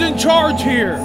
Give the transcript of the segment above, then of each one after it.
Who's in charge here?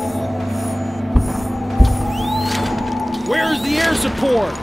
Where's the air support?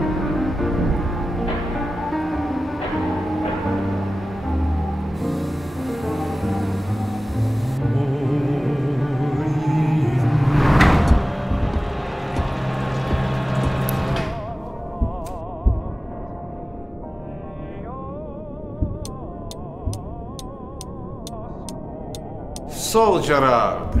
So, Gerard,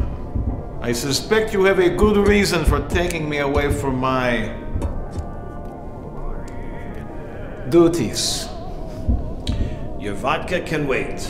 I suspect you have a good reason for taking me away from my duties. Your vodka can wait,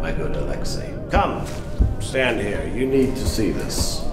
my good Alexei. Come, stand here. You need to see this.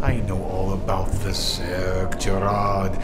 I know all about the Zerg, Gerard.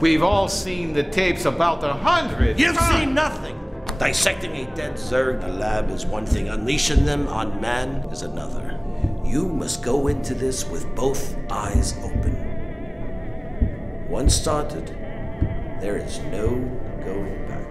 We've all seen the tapes about a hundred. You've seen nothing. Dissecting a dead Zerg in a lab is one thing, unleashing them on man is another. You must go into this with both eyes open. Once started, there is no going back.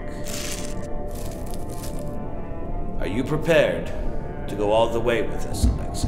Are you prepared to go all the way with us, Alexei?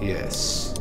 Yes.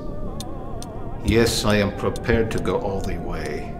Yes, I am prepared to go all the way.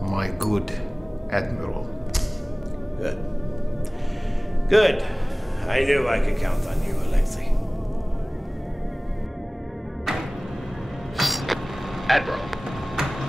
My good Admiral. Good. Good. I knew I could count on you, Alexei. Admiral,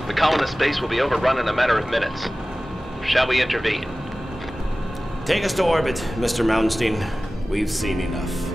the colonist base will be overrun in a matter of minutes. Shall we intervene? Take us to orbit, Mr. Mountainstein. We've seen enough.